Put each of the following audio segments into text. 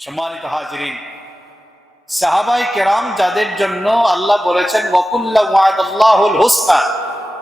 সম্মানিত হাজিরিন সাহাবাই কেরাম যাদের জন্য আল্লাহ বলেছেন ওয়াকুল্লা ওয়াদাল্লাহুল হুসনা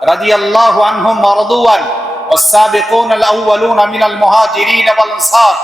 রাদিয়াল্লাহু আনহুম মারদুয়ান والسابقون الأولون من المهاجرين والأنصار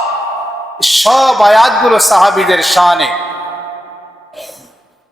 সব আয়াতগুলো সাহাবীদের শানে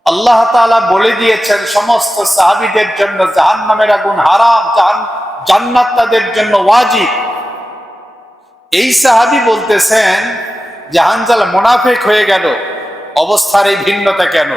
আল্লাহ তাআলা বলে দিয়েছেন সমস্ত সাহাবীদের জন্য জাহান্নামের আগুন হারাম জাহান- জান্নাত তাদের জন্য ওয়াজিব এই সাহাবী বলতেছেন যে মোনাফেক হয়ে গেল, অবস্থার এই ভিন্নতা কেন?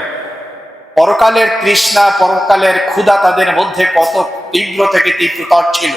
পরকালের তৃষ্ণা, পরকালের ক্ষুধা তাদের মধ্যে কত তীব্র থেকে তীব্রতর ছিল।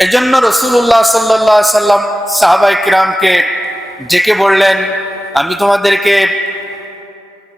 এজন্য রসুল্লাহ সাল্লাহ সাল্লাম সাহাবাই কিরামকে ডেকে বললেন, আমি তোমাদেরকে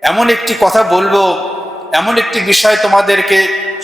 এমন একটি কথা বলব, এমন একটি বিষয় তোমাদেরকে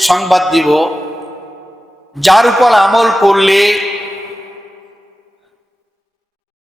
সংবাদ দিব, যার উপর আমল করলে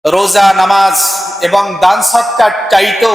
রোজা, নামাজ এবং দান সৎকার চাইতো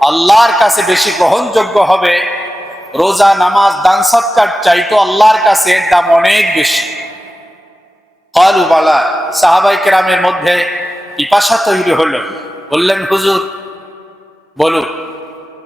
আল্লাহর কাছে বেশি গ্রহণযোগ্য হবে। রোজা, নামাজ, দান সৎকার চাইতো আল্লাহর কাছে দাম অনেক বেশি। কালু বালা সাহাবাই কেরামের মধ্যে পিপাসা তৈরি হলো। বললেন, হুজুর, বলুন।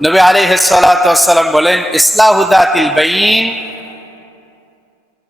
নবী আলাইহিসসালাম বলেন ইসলাহুদাতিল বাইন।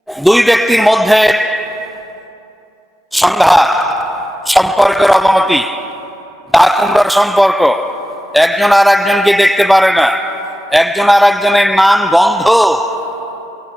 দুই ব্যক্তির মধ্যে সংঘাত সম্পর্কের অবনতি দা কুমড়ার সম্পর্ক, একজন আর একজনকে দেখতে পারে না, একজন আর একজনের নাম, গন্ধ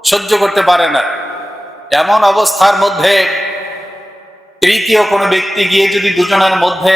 সহ্য করতে পারে না। এমন অবস্থার মধ্যে তৃতীয় কোনো ব্যক্তি গিয়ে যদি দুজনের মধ্যে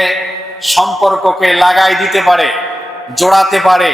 সম্পর্ককে লাগাই দিতে পারে, জোড়াতে পারে,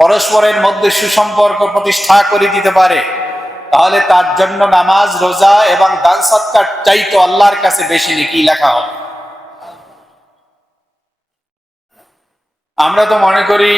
পরস্পরের মধ্যে সুসম্পর্ক প্রতিষ্ঠা করে দিতে পারে তাহলে তার জন্য নামাজ, রোজা এবং দান সৎকার চাইতো আল্লাহর কাছে বেশি নাকি লেখা হবে? আমরা তো মনে করি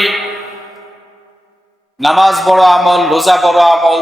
নামাজ বড় আমল, রোজা বড় আমল,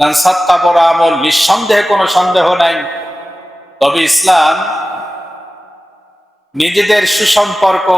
দান সৎকা বড় আমল, নিঃসন্দেহে কোনো সন্দেহ নাই। তবে ইসলাম নিজেদের সুসম্পর্ক,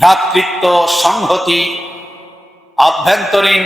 ভ্রাতৃত্ব, সংহতি, আভ্যন্তরীণ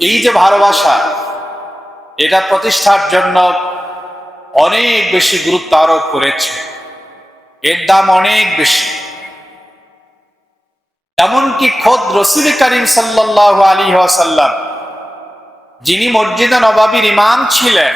এই যে ভালোবাসা, এটা প্রতিষ্ঠার জন্য অনেক বেশি গুরুত্ব আরোপ করেছে। এর দাম অনেক বেশি। এমনকি খোদ রসুল করিম সাল্লাহ আলী সাল্লাম যিনি মসজিদে নবাবির ইমাম ছিলেন,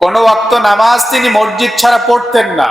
কোন ওয়াক্ত নামাজ তিনি মসজিদ ছাড়া পড়তেন না।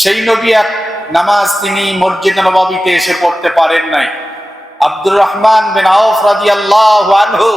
সেই নবী এক নামাজ তিনি মসজিদ নবাবিতে এসে পড়তে পারেন নাই। আব্দুর রহমান বিন আউফ রাদিয়াল্লাহু আনহু,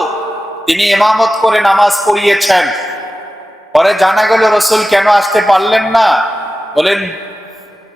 তিনি ইমামত করে নামাজ পড়িয়েছেন। পরে জানা গেল, রসুল কেন আসতে পারলেন না? বলেন,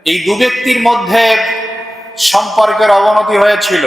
এই দু ব্যক্তির মধ্যে সম্পর্কের অবনতি হয়েছিল।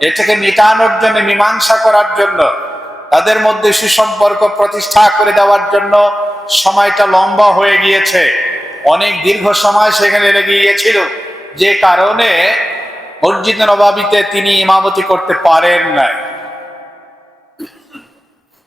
এটাকে মিটানোর জন্য, মীমাংসা করার জন্য, তাদের মধ্যে সুসম্পর্ক প্রতিষ্ঠা করে দেওয়ার জন্য সময়টা লম্বা হয়ে গিয়েছে। অনেক দীর্ঘ সময় সেখানে লেগে গিয়েছিল। যে কারণে মসজিদ নবাবিতে তিনি ইমামতি করতে পারেন নাই।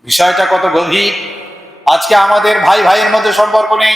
বিষয়টা কত গভীর? আজকে আমাদের ভাই ভাইয়ের মধ্যে সম্পর্ক নেই,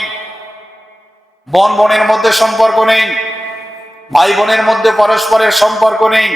বোন বোনের মধ্যে সম্পর্ক নেই, ভাই বোনের মধ্যে পরস্পরের সম্পর্ক নেই,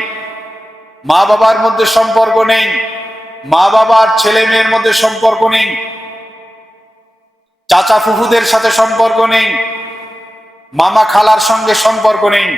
মা বাবার মধ্যে সম্পর্ক নেই, মা বাবার ছেলে মেয়ের মধ্যে সম্পর্ক নেই, চাচা ফুফুদের সাথে সম্পর্ক নেই, মামা খালার সঙ্গে সম্পর্ক নেই।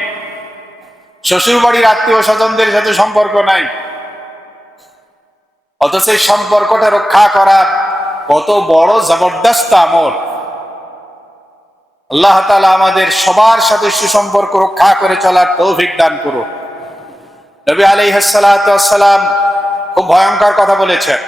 শ্বশুর বাড়ির আত্মীয় স্বজনদের সাথে সম্পর্ক নাই। অথচ এই সম্পর্কটা রক্ষা করার কত বড় জবরদস্ত আমল। আল্লাহ তালা আমাদের সবার সাথে সুসম্পর্ক রক্ষা করে চলার তৌফিক দান করুন। নবী আলাইহাসালাম খুব ভয়ঙ্কর কথা বলেছেন।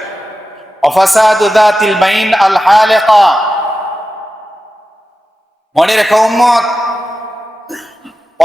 মনে রেখো, উম্মত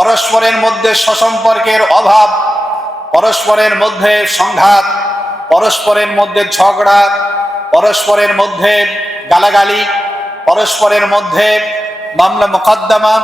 পরস্পরের মধ্যে সসম্পর্কের অভাব, পরস্পরের মধ্যে সংঘাত, পরস্পরের মধ্যে ঝগড়া, পরস্পরের মধ্যে গালাগালি, পরস্পরের মধ্যে মামলা মোকদ্দমা,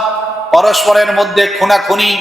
পরস্পরের মধ্যে খুনাখুনি,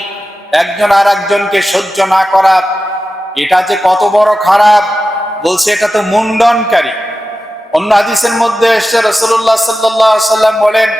একজন আর একজনকে সহ্য না করা, এটা যে কত বড় খারাপ, বলছে এটা তো মুন্ডনকারী। অন্য হাদিসের মধ্যে এসে রসুল্লাহ সাল্লাহ সাল্লাম বলেন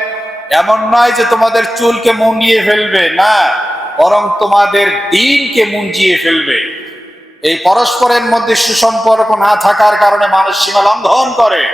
এমন নয় যে তোমাদের চুলকে মুন্ডিয়ে ফেলবে, না, বরং তোমাদের দিনকে মুঞ্জিয়ে ফেলবে। এই পরস্পরের মধ্যে সুসম্পর্ক না থাকার কারণে মানুষ সীমা লঙ্ঘন করে।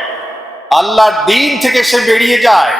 আল্লাহর দিন থেকে সে বেরিয়ে যায়।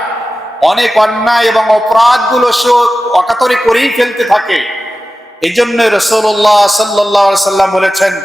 অনেক অন্যায় এবং অপরাধগুলো সে অকাতরে করেই ফেলতে থাকে। এই জন্য রসুল্লাহ সাল্লাহ সাল্লাম বলেছেন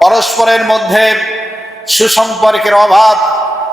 পরস্পরের মধ্যে সুসম্পর্কের অভাব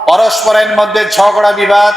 পরস্পরের মধ্যে ঝগড়া বিবাদ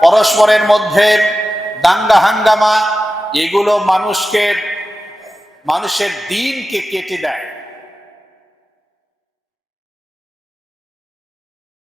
পরস্পরের মধ্যে দাঙ্গা হাঙ্গামা এগুলো মানুষকে মানুষের দিনকে কেটে দেয়।